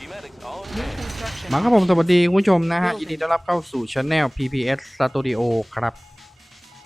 New construction. มาครับผมสวัสดีคุณผู้ชมนะฮะยินดีต้อนรับเข้าสู่ช anel PPS Studio ครับ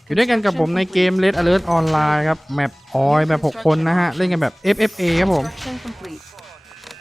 อยู่ด้วยกันกับผมในเกม Red Alert Online ครับ แมปออยแบบ 6 คนนะฮะ เล่นกันแบบ FFA ครับผม Construction complete.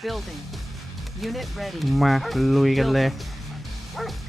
Building. Unit ready. มาลุยกันเลย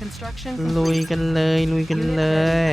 Construction ลุย complete. กันเลย ลุยกันเลย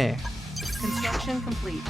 Construction complete.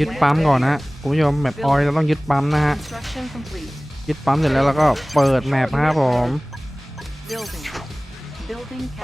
ยึดปั๊มก่อนนะฮะคุณผู้ชมแมปออยเราต้องยึดปั๊มนะฮะ Construction complete. ยึดปั๊มเสร็จแล้วเราก็เปิดแมปนะครับผม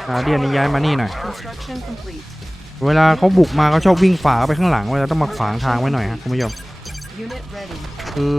อาเดียนนี้ย้ายมานี่หน่อย เวลาเขาบุกมาเขาชอบวิ่งฝ่าไปข้างหลังเวลาต้องมาขวางทางไว้หน่อยฮะคุณผู้ชมคือ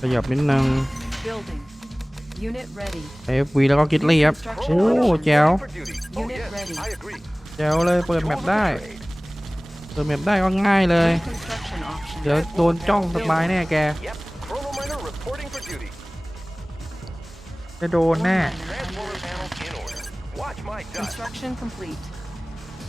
ขยับนิดนึง Building. Unit ready. FV แล้วก็กิตลี่ครับ โอ้แจ๋วแจ๋วเลยเปิดแมปได้ เปิดแมปได้ก็ง่ายเลย เดี๋ยวโดนจ้องสบายแน่แก reporting for duty. จะโดนแน่ Transformer panels in order. Watch my dust. Construction complete.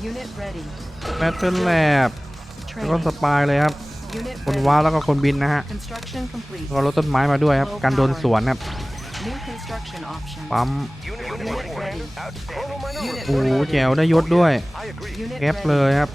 Unit ready. แมปเป็นแลบแล้วก็ Training. สปายเลยครับ Unit คน ready. ว้าแล้วก็คนบินนะฮะ Construction complete. แล้วก็รถต้นไม้มาด้วยครับ การโดนสวนครับ New construction option. ปั๊ม Unit Unit reporting. ready. Outstanding. Chrono Miner Unit โอ้โห reporting. แจ๋วได้ยศด้วย I agree. Unit แก๊ป ready. เลยครับ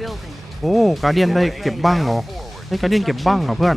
Building. โอ้การเดียนได้เก็บบ้างเหรอ Forward. ได้การเดียนเก็บบ้างเหรอเพื่อน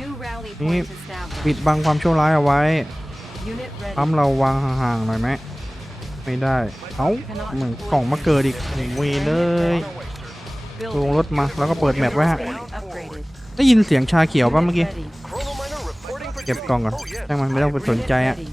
New rally Ni- point established. ปิดบังความชั่วร้ายเอาไว้ Unit ready. ปั๊มเราวางห่างๆหน่อยไหมไม่ได้ เอ้าเหมือนกล่องมาเกิดอีกเวยเลยล Building. งรถมาแล้วก็เปิดแมปไว้ฮะ Point upgraded. ได้ยินเสียงชาเขียวป่ะ Unit เมื่อกี้ ready. Chrono Miner reporting for เก็บ duty. กล่องก่อน Oh, yes. ช่างมันไม่ต้องไปสนใจ Unit อะ ready.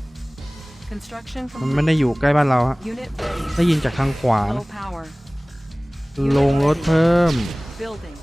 Construction มัน complete. ไม่ได้อยู่ใกล้บ้านเราฮะ Unit ready. ได้ยินจากทางขวา Low power. ลงรถเพิ่ม Building.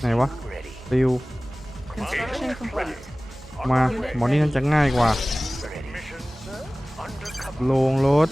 ไหนวะฟิว Construction complete. มา หมอนี่น่าจะง่ายกว่าลงรถ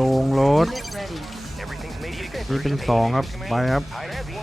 ลงรถ Unit ready. Everything's made to นี่เป็นสองครับ ไปครับ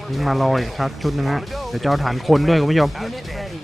นี่มารออีกครับชุดหนึงฮะ เดี๋ยวจะเอาฐานคนด้วยคุณผู้ชม Unit ready.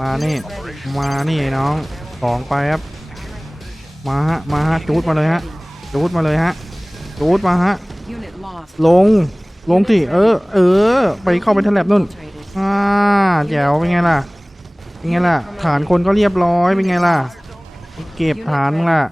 มานี่ มานี่น้องสองไปครับ มาฮะ มาฮะ จูดมาเลยฮะ จูดมาเลยฮะ จูดมาฮะ Unit lost. ลง ลงสิเออ เออ ไปเข้าไปทะเลบนู่น Infiltrated. อ่าแจ๋วเป็นไงล่ะ เป็นไงล่ะ ฐานคนก็เรียบร้อยเป็นไงล่ะ เก็บฐานมึงล่ะ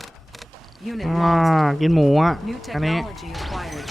Unit อ่า lost. กินหมูอะ New อันนี้ technology acquired.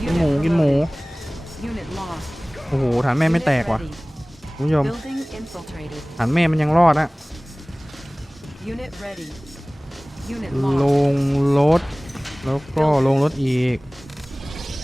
กินหมู Unit กินหมู reloaded. Unit lost. โอ้โหฐานแม่ไม่ Unit แตกว่ะ ready. คุณผู้ชม Building infiltrated. ฐานแม่มันยังรอดอะ Unit ready. Unit ล lost. งรถ แล้วก็ลงรถอีก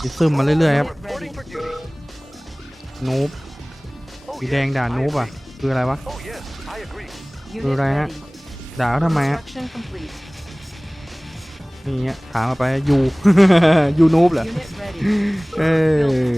อีซึมมาเรื่อยๆครับ Unit ready. for duty. นูบ Oh, สีแดงด่านูบอะ คืออะไรวะ Oh, yes. I agree. Unit Rồi, ready. ด่าเขาทำไมฮะ Construction complete. นี่เงี้ยถามมาไปยูยูนูบเหรอ Unit ready. เอ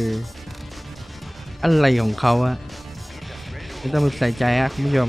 ออะไรของเขาอะไม่ต้องไปใส่ใจอะคุณผู้ชม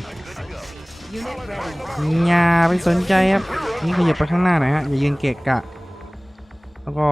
Unit ready. อย่าไปสนใจครับ นี่ขยับไปข้างหน้าหน่อยฮะ อย่ายืนเกะกะ แล้วก็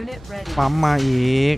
Unit ready. ปั๊มมาอีก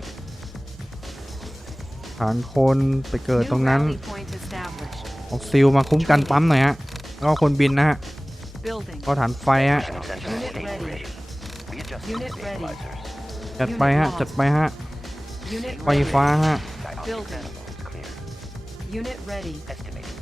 ฐานคนไปเกิด New ตรงนั้น rally point established. เอาซิลมาคุ้มกันปั๊มหน่อยฮะแล้วก็คนบินนะฮะ Building. ก็ฐานไฟฮะ Unit ready. Unit ready. จัดไปฮะ จัดไปฮะ Unit ไฟ ready. ฟ้าฮะ Building. Unit ready.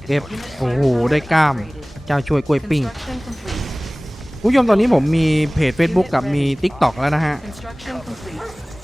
เก็บ Unit โอ้โห firepower ได้กล้าม upgraded. เจ้าช่วยกล้วยปิ้ง Construction complete. คุณผู้ชมตอนนี้ผมมีเพจ Facebook กับมี TikTok แล้วนะฮะ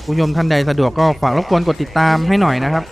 คุณผู้ชมท่านใดสะดวกก็ฝากรบกวนกดติดตามให้หน่อยนะครับ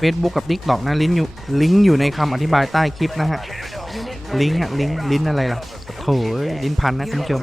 Facebook กับ TikTok นะลิงก์อยู่ลิงก์อยู่ในคำอธิบายใต้คลิปนะฮะลิงก์ฮะลิงก์ลิ้นอะไรล่ะโถลิ้นพันนะคุณผู้ชม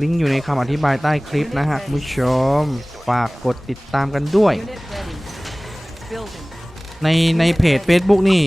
ลิงก์อยู่ในคำอธิบายใต้คลิปนะฮะคุณผู้ชมฝากกดติดตามกันด้วย ในในเพจ Facebook นี่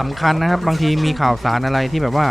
สำคัญนะครับ บางทีมีข่าวสารอะไรที่แบบว่า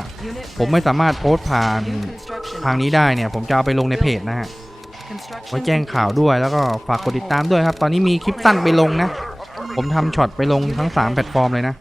ผมไม่สามารถโพสต์ผ่านทางนี้ได้เนี่ย ผมจะเอาไปลงในเพจนะฮะไว้แจ้งข่าวด้วยแล้วก็ฝากกดติดตามด้วยครับ ตอนนี้มีคลิปสั้นไปลงนะ ผมทำช็อตไปลงทั้ง 3 แพลตฟอร์มเลยนะ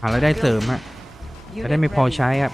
หารายได้เสริมฮะจะได้ไม่พอใช้ครับ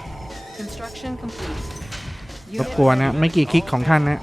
รบกวนนะไม่กี่คลิกของท่านนะ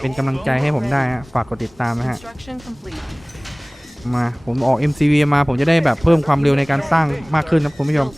เป็นกำลังใจให้ผมได้ฮะฝากกดติดตามนะฮะมาผมออก MCV มาผมจะได้แบบเพิ่มความเร็วในการสร้างมากขึ้นนะคุณผู้ชม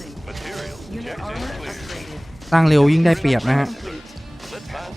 สร้างเร็วยิ่งได้เปรียบนะฮะ Complete.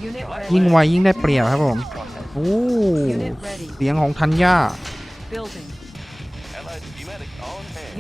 Unit ready. ยิ่งไวยิ่งได้เปรียบครับผม โอ้ Unit ready. เสียงของทัญญา Building.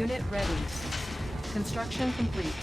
Unit ready. Construction complete.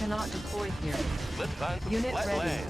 Cannot deploy here. Let's find some Unit flat ready. land.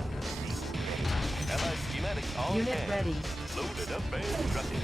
Allied schematics on Unit hand. ready. Loaded up and trucking.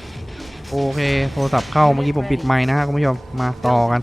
โอเค โทรศัพท์เข้าเมื่อกี้ผมปิดไมค์นะฮะคุณผู้ชม มาต่อกัน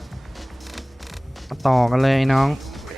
มาต่อกันเลยไอ้น้อง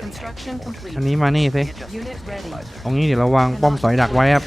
Construction complete. อันนี้มานี่สิ Unit ready. ตรงนี้เดี๋ยวเราวางป้อมสอยดักไว้ครับ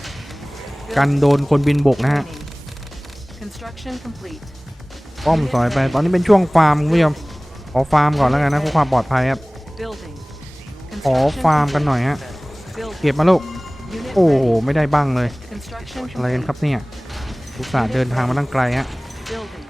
กันโดนคนบินบกนะฮะ Training. Construction complete. ป้อมสอยไป ตอนนี้เป็นช่วงฟาร์มคุณผู้ชมขอฟาร์มก่อนแล้วกันนะเพื่อความปลอดภัยครับ Building. ขอ Construction ฟาร์มกันหน่อยฮะ Building. เก็บมาลูก Unit โอ้โห ready. ไม่ได้บ้างเลย Construction อะไรกัน complete. ครับเนี่ยอุตส่าห์เดินทางมาตั้งไกลฮะ Building.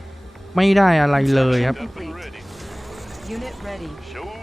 ไม่ได้อะไรเลยครับ Complete. Ready. Unit ready. Shows on the road.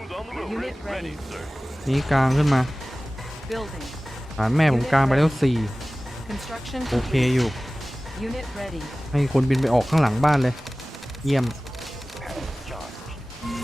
Unit ready. sir. นี้กลางขึ้นมา Building. ฐานแม่ผมกลางไปแล้วสี่ Construction โอเค complete. อยู่ Unit ready. ให้คนบินไปออกข้างหลังบ้านเลย เยี่ยม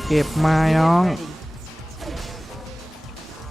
เก็บไม้น้อง Unit ready.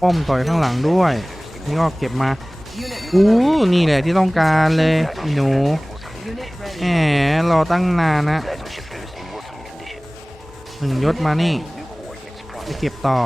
ป้อมต่อยข้างหลังด้วย นี่ก็เก็บมา Unit อู้ ready. นี่แหละที่ต้องการเลยอีหนู Unit แหม ready. รอตั้งนานนะหนึ่งยศมานี่ ไปเก็บต่อ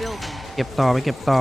Building. เก็บต่อไปเก็บต่อ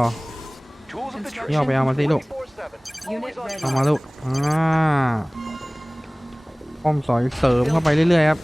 Tools of the trade. นี่เอาไปเอามาสิลูก 24/7. Unit Always on ready. เอามาลูก อ่าป้อมสอยเสริมเข้าไปเรื่อยๆครับ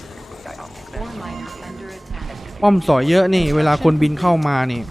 Ore miner under attack. ป้อมสอยเยอะนี่ เวลาคนบินเข้ามานี่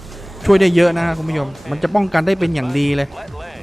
ช่วยได้เยอะนะฮะคุณผู้ชม มันจะป้องกันได้เป็นอย่างดีเลย Flat land.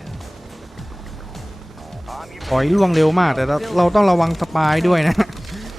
ถอยล่วงเร็วมากแต่เราเราต้องระวังสปายด้วยนะ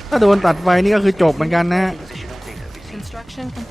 ถ้าโดนตัดไฟนี่ก็คือจบเหมือนกันนะ Construction complete.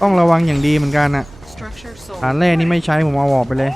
ต้องระวังอย่างดีเหมือนกันนะ Structure ฐาน sold. แรกนี่ไม่ใช้ผมเอาออกไปเลย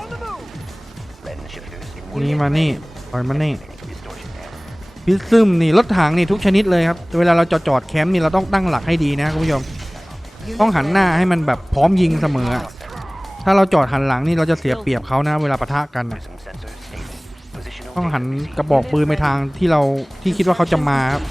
นี่มานี่ถอยมานี่พิซซึมนี่รถถังนี่ทุกชนิดเลยครับ เวลาเราจอดจอดแคมป์นี่เราต้องตั้งหลักให้ดีนะคุณผู้ชม Unit ต้องหันหน้า ready. ให้มันแบบพร้อมยิงเสมออะถ้าเราจอดหันหลังนี่เราจะเสียเปรียบเขานะ เวลาปะทะกันน่ะต้องหันกระบอกปืนไปทางที่เราที่คิดว่าเขาจะมาครับ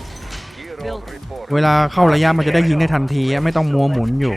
Gear of report. เวลาเข้าระยะมันจะได้ยิงได้ทันทีไม่ต้องมัวหมุนอยู่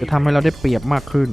จะทำให้เราได้เปรียบมากขึ้น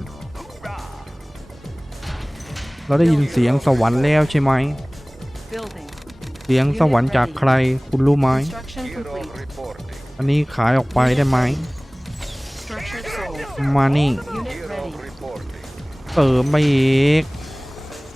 เราได้ยินเสียงสวรรค์แล้วใช่ไหม เสียงสวรรค์จากใครคุณรู้ไหม อันนี้ขายออกไปได้ไหม มานี่เติมไปอีก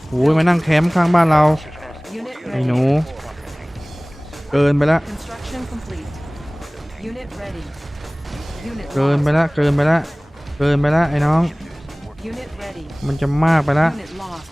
โอ้ยมานั่งแคมป์ข้างบ้านเราไอ้หนู เกินไปแล้ว Construction complete. Unit ready. Unit เกิน lost. ไปแล้วเกินไปแล้วเกินไปแล้วไอ้น้อง Unit ready. มันจะมากไปแล้ว Unit lost.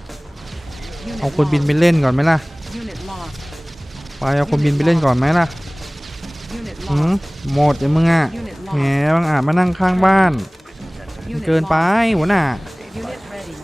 Unit เอาคนบินไป lost. เล่นก่อนไหมล่ะ Unit lost. ไปเอาคนบินไปเล่นก่อนไหมล่ะ Unit หืม lost. หมดเดี๋ยวมึงอะ Unit แหม lost. บางอาจมานั่งข้างบ้าน Unit เกินไป lost. หัวหน้า Unit ready.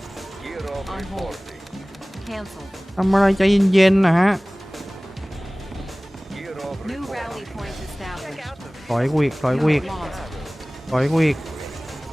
Gear of On hold. reporting. Cancel. ทำอะไรใจเย็นๆนะฮะ ถอยกูอีกถอยกูอีก Unit lost. ถอยกูอีก New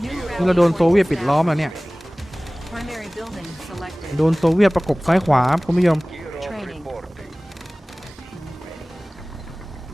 นี่ rally เราโดน point โซเวียตปิดล้อมแล้วเนี่ย established. Primary building selected. โดนโซเวียตประกบซ้ายขวาครับคุณผู้ชม Gear of Training. reporting.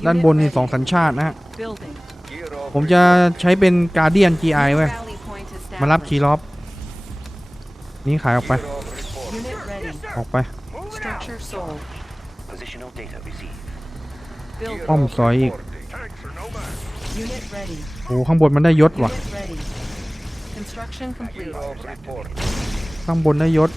ด้าน Unit บนนี่ ready. สองสัญชาตินะฮะ Building. Gear of ผมจะใช้เป็นการเดียน GI ไว้ New rally point มารับ established. คีย์ล็อบ นี่ขายออกไป Gear of reporting. Unit ready. ออกไป Structure sold. Positional data received. Building. ป้อมซอยอีก Unit ready. โอ้ข้างบนมันได้ยศว่ะ Unit ready. Construction complete. Gear of reporting. ข้างบนได้ยศ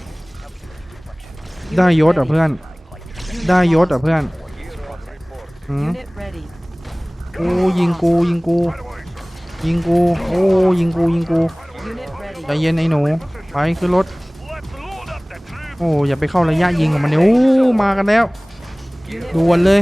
ได้ยศเหรอะเพื่อน ได้ยศเหรอะเพื่อน Gear of reporting. หืม Unit ready. โอ้ยิงกูยิงกู ยิงกูโอ้ยิงกูยิงกู Unit ready. ใจเย็นไอ้หนูไปขึ้นรถโอ้อย่าไปเข้าระยะยิงกับมันเนี่ยโอ้มากันแล้ว Unit ด่วนเลย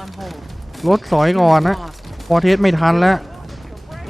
on hold. รถสอยก่อนนะ Unit lost. พอเทสไม่ทันแล้ว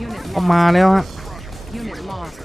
Unit ก็ lost. มาแล้วฮะ Unit lost.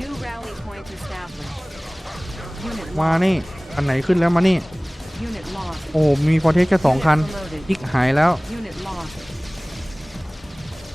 New rally point established. Unit มา lost. นี่คันไหนขึ้นแล้วมานี่ Unit lost. โอ้มีพอเทสแค่สองคัน Unit ชิก promoted. หายแล้ว Unit lost.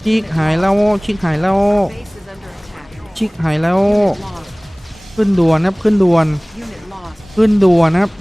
ชิกหายแล้วชิกหายแล้ว Base is under attack. ชิกหายแล้ว Unit lost. ขึ้นด่วนนะครับขึ้นด่วน Unit lost. ขึ้นด่วนนะครับ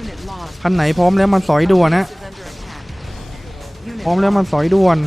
Unit lost. คันไหนพร้อมแล้วมันสอยด่วนนะ พร้อมแล้วมันสอยด่วน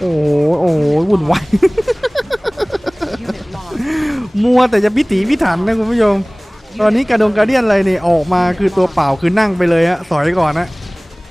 โอ้โหโอ้โหวุ่นวายมัวแต่จะพิถีพิถันนะคุณผู้ชมตอนนี้กระดงกระเดียนอะไรเนี่ยออกมาคือตัวเปล่าคือนั่งไปเลยฮะสอยก่อนนะ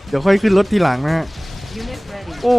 เดี๋ยวค่อยขึ้นรถทีหลังนะฮะโอ้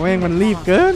แม่งมันรีบเกิน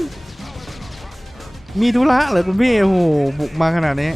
มีธุระเหรอคุณพี่โอ้โหบุกมาขนาดนี้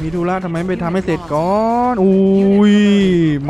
มีธุระทำไมไม่ไปทำให้เสร็จก่อนอุ้ย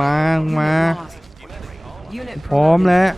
มามา Unit lost. Unit พร้อม promoted. แล้ว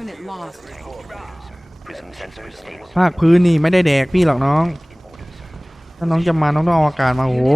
Unit lost. Prism sensors stable. ภาคพื้นนี่ไม่ได้แดกพี่หรอกน้อง ถ้าน้องจะมาน้องต้องเอาอากาศมาโอ้โห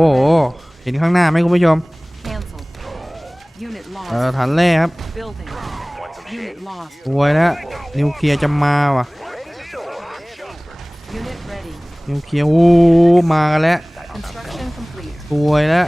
เห็นข้างหน้าไหมคุณผู้ชม Cancelled. Unit เออ lost. ฐานแร่ครับ Building. Unit lost. รวยแล้วนิวเคลียร์จะมาว่ะ Unit ready. นิวเคลียร์อู้มากันแล้ว Construction complete. รวยแล้ว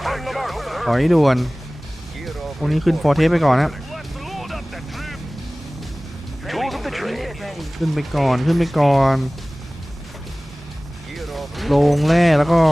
ถอยด่วนพวกนี้ขึ้นฟอร์เทสไปก่อนนะขึ้นไปก่อนขึ้นไปก่อน ลงแร่แล้วก็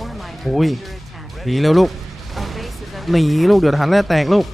Ore miner Ui. under attack. หนีเร็วลูกหนีลูกเดี๋ยวฐานแร่แตกลูก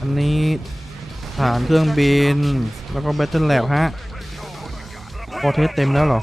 อันนี้ฐานเครื่องบินแล้วก็แบตเทิลแลบฮะฟอเทสเต็มแล้วเหรอ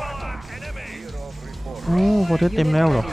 โอ้ฟอร์เทสเต็มแล้วเหรอ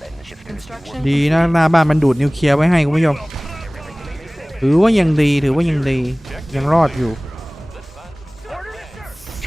Then the shifter is Construction ดีนะหน้าบ้านมันดูดนิวเคลียร์ไว้ให้คุณผู้ชมถือว่ายังดีถือว่ายังดียังรอดอยู่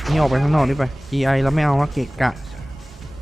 นี่ออกไปข้างนอกนี่ไป EI เราไม่เอาว่าเกะกะ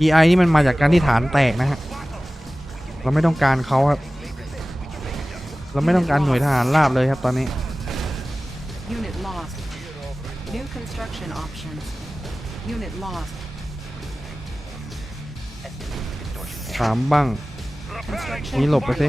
EI นี่มันมาจากการที่ฐานแตกนะฮะ เราไม่ต้องการเขาครับ เราไม่ต้องการหน่วยทหารราบเลยครับตอนนี้ Unit lost. New construction options. Unit lost. สามบ้าง Construction นี่หลบไปสิ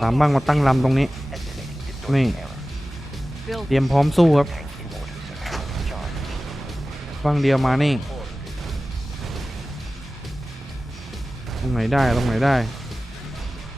สามบ้างมาตั้งลำตรงนี้ นี่เตรีย building. มพร้อมสู้ครับบ้างเดียวมานี่ ตรงไหนได้ ตรงไหนได้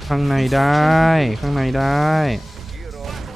ข้างในได้ ข้างในได้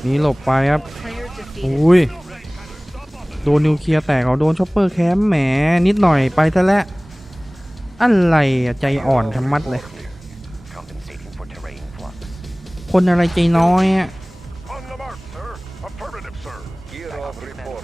นี่หลบไปครับ Player defeated. อุ้ย โดนนิวเคลียร์แตกเอาโดนช็อปเปอร์แคมแหมนิดหน่อยไปซะแล้วอะไรอะใจอ่อนทำมัดเลย คนอะไรใจน้อยอะ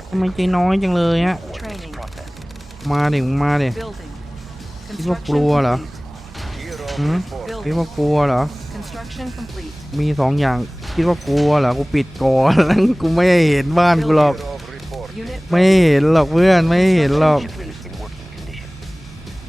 ทำไมใจน้อยจังเลยอะมาเดี๋ยวมาเดี๋ยวคิดว่ากลัวเหรอหืมคิดว่ากลัวเหรอ มีสองอย่างคิดว่ากลัวเหรอกูปิดก่อนแล้วกูไม่เห็นบ้านกูหรอก ไม่เห็นหรอกเพื่อนไม่เห็นหรอก complete. In working condition.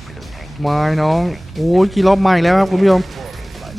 Prism tank ไม่น้องโอ้ยกี่รอบใหม่แล้วครับคุณผู้ชม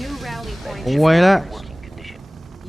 New rally point. โอ้ยละ working condition.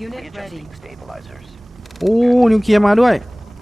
Unit ready. Readjusting stabilizers. โอ้นิวเคลียร์มาด้วย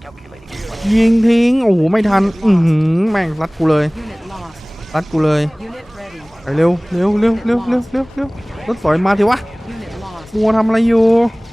Calculating ยิงทิ้งโอ้โหไม่ทันอือหือแม่งรัดกูเลย Unit lost. รัดกูเลย Unit ready. ไปเร็วเร็วเร็วเร็วเร็วเร็วเร็วรถสอยมาทีวะ Unit lost. มัวทำอะไรอยู่ Unit lost.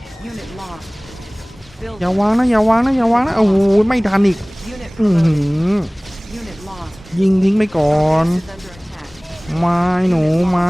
อย่า Building. วางนะอย่าวางนะอย่าวางนะโอ้โหไม่ทันอีก Unit อือหื promoted. อ Unit lost. ยิงทิ้งไปก่อน Base is under attack. มาไอ้หนูมา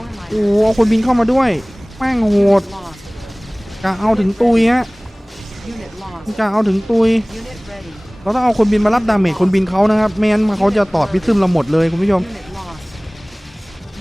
Ore โอ้ miner. โหเอาคนบินเข้ามาด้วยแม่งโหด Unit lost. กะเอาถึงตุยฮะ Unit lost. กะเอาถึงตุย Unit ready. เราต้องเอาคนบินมารับดาเมจคนบินเขานะครับไม่งั้นเขาจะตอดพิซึมเราหมดเลยคุณผู้ชม Unit lost.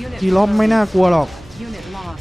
Unit กีรอบไม่น่ากลัวหรอก Unit lost.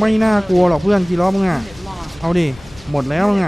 ไม่น่ากลัวหรอกเพื่อนกีรอบมึงอะ Unit lost. เอาดิ หมดแล้วมึง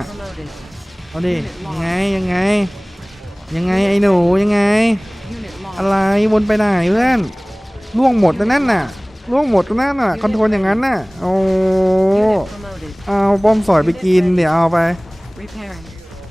เอาดิ ยังไง ยังไง ยังไงไอ้หนูยังไง อะไรวนไปไหนเพื่อนล่วงหมดแล้วนั่นน่ะล่วงหมดแล้วนั่นน่ะคอนโทรลอย่างนั้นน่ะโอ้เอาป้อมสอยไปกินเดี๋ยวเอาไป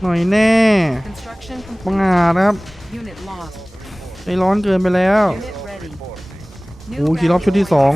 หน่อยแน่ Construction บัง complete. อานะครับใจร้อนเกินไปแล้วโอ้ขี่รอบชุดที่สอง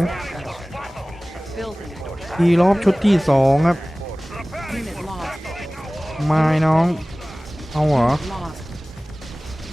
Building. ทีรอบชุดที่สองครับ ไม้น้อง เอาเหรอ Lost.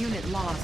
Unit lost.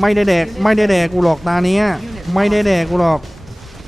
ไม่ได้แดก ไม่ได้แดกกูหรอกตาเนี้ย ไม่ได้แดกกูหรอก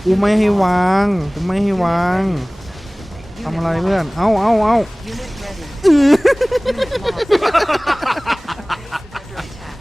กูไม่ให้วาง กูไม่ให้วาง Unit ทำอะไร lost. เพื่อน เอาเอาเอา Unit ready. Unit lost. Base is under attack.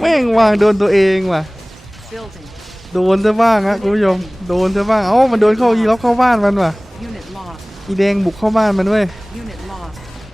แม่งวางโดนตัวเองว่ะ Building. โดนซะบ้างฮะคุณผู้ชม โดนซะบ้าง เอ้ามันโดนเข้ายีล็อกเข้าบ้านมันว่ะ Unit lost. อีแดงบุกเข้าบ้านมันเว้ย Unit lost.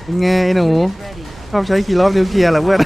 เป็นไงไอ้หนู Unit ready. ชอบใช้คีย์ล็อกนิวเคลียร์เหรอเพื่อน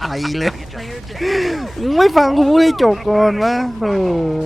ไปเลย Player defeated. มึงไม่ฟังกูพูดให้จบก่อนวะโอ้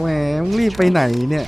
แหมมึงรีบไปไหนเนี่ย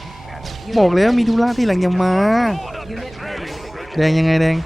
บอกแล้วมีธุระที่หลังยังมา Unit ready. แดงยังไงแดง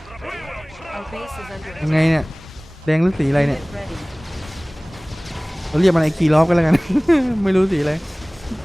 Our base is under ยังไงเนี่ย แดงหรือสีอะไรเนี่ย Unit ready. เราเรียกมันไอ้คีรอบกันแล้วกัน ไม่รู้สีอะไร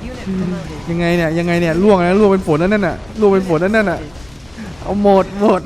Unit promoted. ยังไงเนี่ยยังไงเนี่ยล่วงนะล่วงเป็นฝนนั่นน่ะล่วงเป็นฝนนั่นน่ะ เอาหมดหมด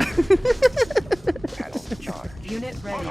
Panel charged. Unit ready.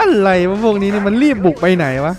อะไรวะพวกนี้นี่มันรีบบุกไปไหนวะ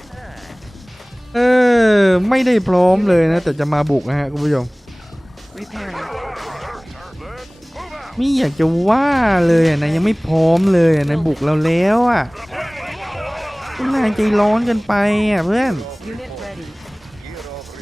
เออ ไม่ได้พร้อมเลยนะ แต่จะมาบุกนะฮะคุณผู้ชม Repairing. ไม่อยากจะว่าเลยอะนะยังไม่พร้อมเลยอะนะบุกเราแล้วอะคุณนายใจร้อนเกันไปอะเพื่อน Unit ready.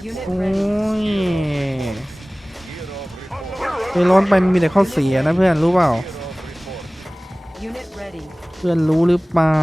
Unit โอ้ ready. ย ใจร้อนไปมันมีแต่ข้อเสียนะเพื่อนรู้เปล่า Unit ready. เพื่อนรู้หรือเปล่า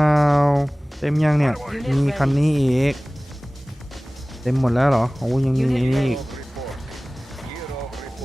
เต็มยังเนี่ย มีคันนี้อีก เต็มหมดแล้วเหรอโอ้ยังมี Unit นี่ ready. อีก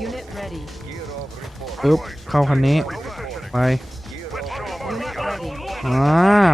Unit ready. ปึ๊บเข้าคันนี้ ไป Unit ready. อ่า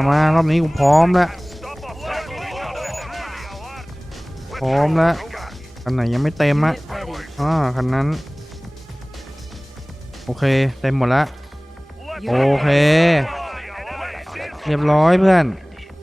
มารอบนี้กูพร้อมแล้ว พร้อมแล้วคันไหนยังไม่เต็มอะ Unit ready. อ่าคันนั้น โอเค เต็มหมดล้วโอเค เรียบร้อยเพื่อน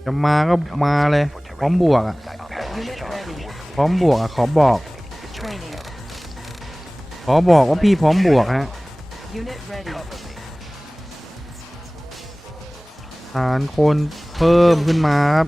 จะมาก็มาเลย พร้อมบวกอะ พร้อมบวกอะ ขอบอก ขอบอกว่าพี่พร้อมบวกฮะฐานคนเพิ่มขึ้นมาครับ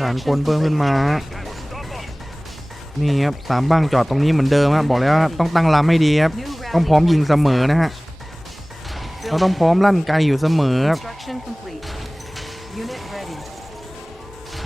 ฐานคนเพิ่มขึ้นมา นี่ครับสามบ้างจอดตรงนี้เหมือนเดิมครับบอกแล้วว่าต้องตั้งลำให้ดีครับ New ต้องพร้อม rally ยิงเสมอนะฮะเราต้องพร้อมลั่นไกลอยู่เสมอครับ Construction complete. Unit ready.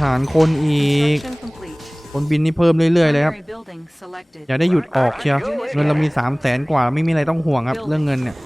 ฐานคนอีก Construction complete. คนบินนี่เพิ่มเรื่อยๆเลยครับ Primary building selected. อย่าได้หยุดออกเชียวเงินเรามีสามแสนกว่าไม่มีอะไรต้องห่วงครับ เรื่องเงินเนี่ย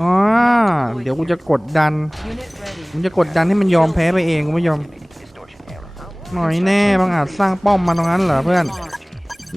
อ๋อเดี๋ยวกูจะกดดัน Unit ready. ผมจะกดดันให้มันยอมแพ้ไปเองคุณผู้ชม Distortion error. หน่อยแน่บางอาจสร้างป้อมมาตรงนั้นเหรอเพื่อน Lost.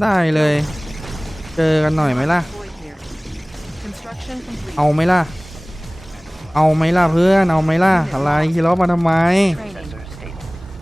ได้เลย เจอกันหน่อยไหมล่ะ เอาไหมล่ะ เอาไหมล่ะเพื่อน เอาไหมล่ะ อะไรทีล้อมาทำไม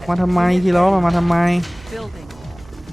มาทำไมทีล้อมามาทำไม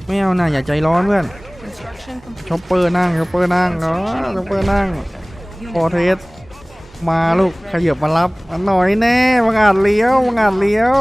ไม่เอาน่ะอย่าใจร้อนเพื่อนช็อปเปอร์นั่งช็อปเปอร์นั่งอ๋อช็อปเปอร์นั่งพอเทสมาลูกขยับมารับอันหน่อยแน่มังอาจเลี้ยวมังอาจเลี้ยว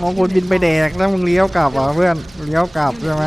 มองคนบินไปแดกแล้วมึงเลี้ยวกลับเหรอะเพื่อนเลี้ยวกลับใช่ไหม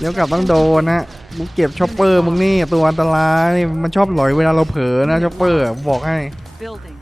เลี้ยวกลับต้องโดนนะมึงเก็บช็อปเปอร์มึงนี่ตัวอันตรายมันชอบหลอยเวลาเราเผลอนะช็อปเปอร์บอกให้ Building.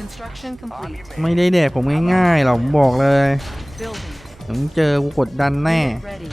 Construction complete. ไม่ได้แดกผมง่ายๆหรอกผมบอกเลย Building. ถึงเจอกูกดดันแน่ Unit ready.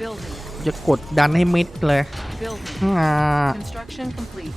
Building. จะกดดันให้มิดเลย Building. อ่า Construction complete.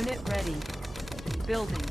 Unit ready. Building.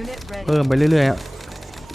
Unit เพิ่ม ready. ไปเรื่อยๆครับ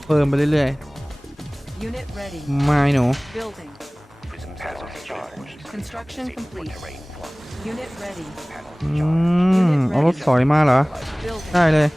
เพิ่มไปเรื่อย Unit ready. ๆไม่หนู Building. Prism panels charged. Construction Stable for complete. terrain flux. Unit ready. Panels อื charged. มเอารถสอยมาเหรอ Building. ได้เลย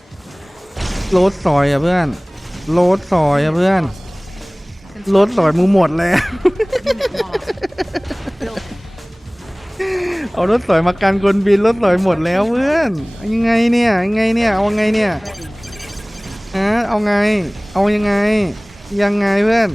รถสอยอะเพื่อนรถสอยอะเพื่อนรถสอยมึงหมดแล้ว Unit lost. Building. เอารถสอยมากันคนบินรถสอยหมดแล้วเพื่อนยังไงเนี่ยยังไงเนี่ยเอาไงเนี่ย Ready. ฮะเอาไง เอายังไง ยังไงเพื่อน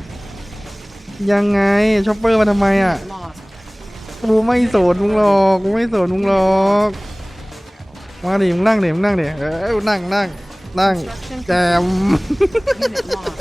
ยังไงช็อปเปอร์มาทำไมอะ Lost. กูไม่สนมึงหรอกกูไม่สนมึงหรอกมาดิมึงนั่งดิมึงนั่งดิเออนั่งนั่งนั่ง Construction แจม Unit lost.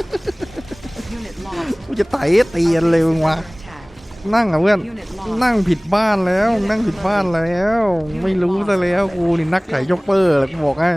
Unit lost. กูจะไต่เตียนเลยมึงวะ Attack. นั่งอะเพื่อน Unit lost. นั่งผิดบ้านแล้วนั่งผิดบ้านแล้ว ไม่รู้ซะแล้วกูนี่นักไถช็อปเปอร์แหละกูบอกให้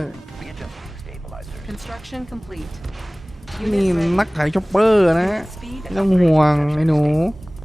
นี่ Unit ready. นักไถช็อปเปอร์นะ Unit speed ไม่ต้องห่วงไอ้หนู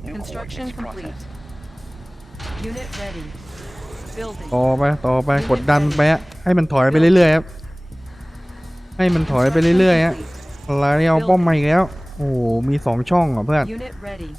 New Construction coordinates complete. processed. Unit ready. Building. ต่อไปต่อไปกดดันไปอะให้มันถอยไปเรื่อยๆครับ ให้มันถอยไปเรื่อยๆฮะ Construction อะไรเอาป้อมมาอีกแล้ว โอ้โหมีสองช่องเหรอเพื่อน complete. Unit ready.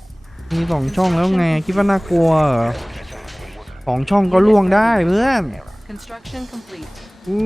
มีสองช่องแล้วไงคิดว่าน่ากลัวเหรอสองช่องก็ล่วงได้เพื่อน Construction complete.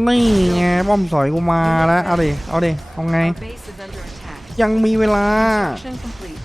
นี่ไงป้อมสอยกูมาแล้วเอาดิเอาดิเอาไง Our base is under attack. ยังมีเวลา Construction complete.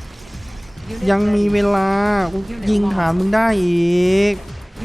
Unit ยังมี ready. เวลากูยิงฐานมึงได้อีก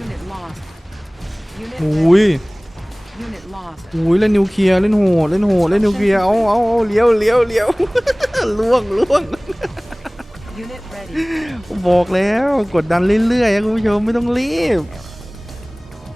Unit lost. Unit โอ้ย ready. Unit lost. โอ้ยเล่นนิวเคลียร์เล่นโหดเล่นโหดเล่นนิวเคลียร์เอาเอาเอาเลี้ยวเลี้ยวเลี้ยวล่วงล่วง Unit ready. บอกแล้วกดดันเรื่อยๆนะคุณผู้ชมไม่ต้องรีบ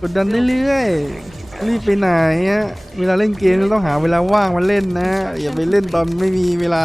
กดดันเรื่อย Panels รีบไปไหนอะเวลาเล่นเกมเราต้องหาเวลาว่างมาเล่นนะ อย่าไปเล่นตอนไม่มีเวลา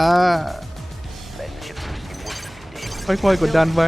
ค่อยๆกดดันไป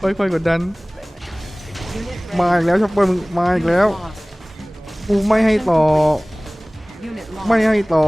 ค่อยๆกดดัน มาอีกแล้วชอปเปอร์มึงมาอีกแล้ว กูไม่ให้ต่อ ไม่ให้ต่อ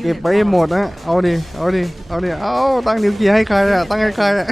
เก็บไปหมดนะเอาดิ เอาดิ เอาดิ เอาตั้งนิวเคลียร์ให้ใครอะตั้งให้ใครอะ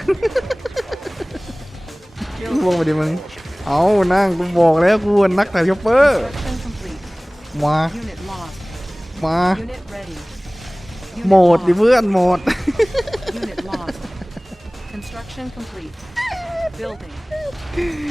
ล่วงไปดิมึงเอานั่งกูบอกแล้วกูนักแต่ชอปเปอร์ มา Unit lost. มา Unit ready. Unit โหมดดิ lost. เพื่อนโหมด Unit lost. Construction complete. Building.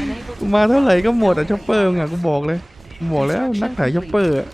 Unable to มาเท่าไหร่ก็หมดอะชอปเปอร์มึงอะกูบอกเลยกูบอกแล้วนักถ่ายชอปเปอร์อะ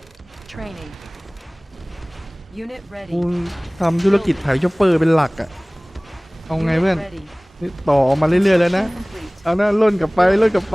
training. Unit กู ready. ทำธุรกิจถ่ายชอปเปอร์เป็นหลักอะเอาไง Unit เพื่อน ready. นี่ต่อออกมาเรื่อยๆแล้วนะ Construction complete. เอานะล่นกลับไปล่นกลับไป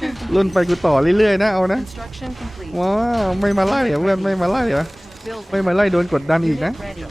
Unit ready. Construction ล่น complete. ไปกูต่อเรื่อยๆนะเอานะ Construction complete. ว้าวไม่มาไล่เหรอเพื่อนไม่มาไล่เหรอ Building. ไม่มาไล่โดนกดดันอีกนะ Unit ready.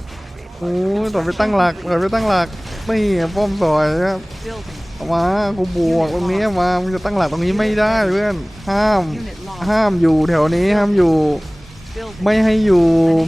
โอ้ยต่อไปตั้งหลักต่อไปตั้งหลักไม่ป้อมซอยครับ Building. มากูบวกตรงนี้มามึงจะตั้งหลักตรงนี้ไม่ได้เพื่อนห้าม Unit lost. ห้ามอยู่แถวนี้ห้ามอยู่ Building. ไม่ให้อยู่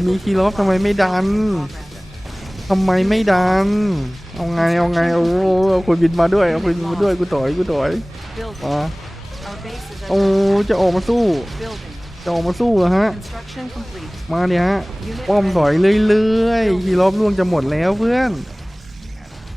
มีคีย์ล็อกทำไมไม่ดันทำไมไม่ดัน เอาไงเอาไงโอ้โหเอาคนบินมาด้วยเอาคนบินมาด้วยกูถอยกูถอย Building. มา Our base is โอ้ under จะออกมาสู้ building. จะออกมาสู้เหรอฮะ Construction complete. มาเนี่ยฮะ Unit ป้อม ready. ถอยเรื่อยๆคีย์ล็อกล่วงจะหมดแล้วเพื่อน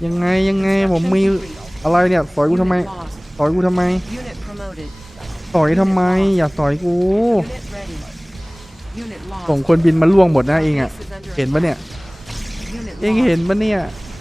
ยังไงยังไงผมมี Construction อะไรเนี่ยสอยกู complete. ทำไม Unit lost. สอยกูทำไม Unit promoted. สอยทำไม อย่าสอยกู Unit ready. Unit lost. ส่งคนบินมาล่วงหมดนะเองอะ Base is under เห็นปะเนี่ย Unit เองเห็นปะเนี่ย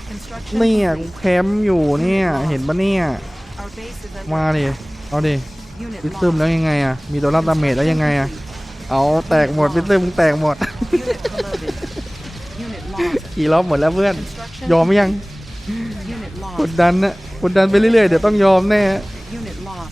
Construction เนี่ยกู complete. แคมป์อยู่เนี่ย เห็นปะเนี่ย Our base is under มาดิเอาดิ Unit พิซซึม lost. แล้วยังไงอะ มีตัวรับดาเมจแล้วยังไงอะ เอาแตกหมดพิซซึมมึงแตกหมด Unit promoted. Unit lost. กี่รอบหมดแล้วเพื่อน Construction ยอมไหมยัง Unit กด lost. ดันนะกดดันไปเรื่อยๆ เดี๋ยวต้องยอมแน่ Unit lost.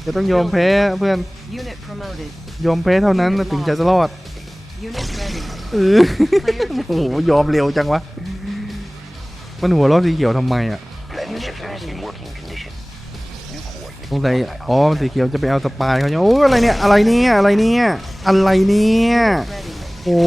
เดี๋ยวต้องยอมแพ้เพื่อน Unit promoted. ยอมแพ้เท่านั้นนะถึงจะรอด Unit ready. เออโอ้โหยอมเร็วจังวะ มันหัวเร้อสีเขียวทำไมอะ You ส coordinate. งสัยอ๋อสีเขียวจะไปเอาสปายเขาเนี่ยโอ้ยอะไรเนี่ยอะไรเนี่ยอะไรเนี่ยอะไรเนี่ยโอ้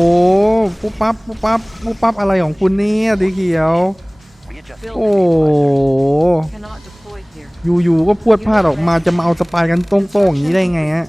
ปุ๊บปั๊บปุ๊บปั๊บปุ๊บปั๊บอะไรของคุณเนี่ยสีเขียว โอ้ Cannot deploy here. อยู่ๆก็พวดพลาดออกมาจะมาเอาสปายกันโต้งๆอย่างนี้ได้ไงฮะ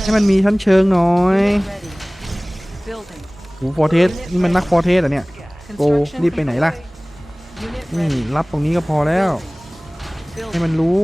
ให้มันมีชั้นเชิงหน้อย Unit ready. Building. โอ้ฟอร์เทสนี่มันนักฟอร์เทสอะเนี่ยโกรีบไปไหนล่ะนี่รับตรงนี้ก็พอแล้ว ให้มันรู้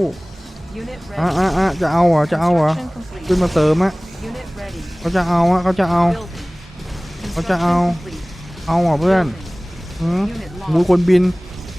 อะ ready. อะอะจะเอาเหรอจะเอาเหรอ Construction complete. ขึ้นมาเสริมอะ Unit ready. เขาจะเอาอะเขาจะเอา Building. เขาจะเอา Construction complete. เอาเหรอเพื่อน Building. หืม Unit หมู lost. คนบิน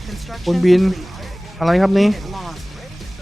Construction คนบิน complete. อะไรครับนี่ Unit lost.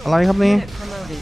อะไรครับนี่ Unit promoted.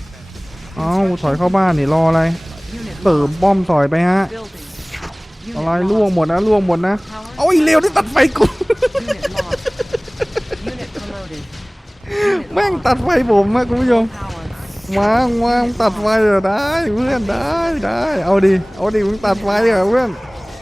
เอาถอยเข้าบ้านนี่รออะไร Unit เสริม lost. ป้อมถอยไปฮะ Building. Unit อะไร lost. ล่วงหมดนะล่วงหมดนะ Power เอาอีเร็วที่ตัดไฟกู Unit lost. Unit promoted. Unit แม่ง lost. ตัดไฟผมอะคุณผู้ชม Power. วางวางตัดไฟเหรอได้เพื่อนได้ได้เอาดิเอาดิมึงตัดไฟเหรอเพื่อน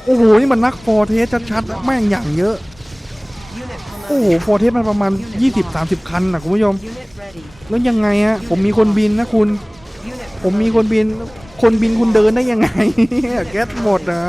โอ้โหนี่มันนักฟอร์เทสชัดๆแม่งอย่างเยอะโอ้โห promoted. ฟอร์เทสมันประมาณ 20-30 คันนะคุณผู้ชมแล้วยังไงฮะผมมีคนบินนะคุณ ผมมีคนบินคนบินคุณเดินได้ยังไงเก็ตหมดนะ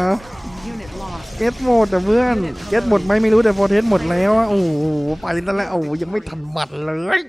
เก็ตหมดแต่เพื่อนเก็ตหมดไหมไม่รู้แต่ฟอร์เทสหมดแล้วอะโอ้โหไปแล้วแหละโอ้ยังไม่ทันหมัดเลย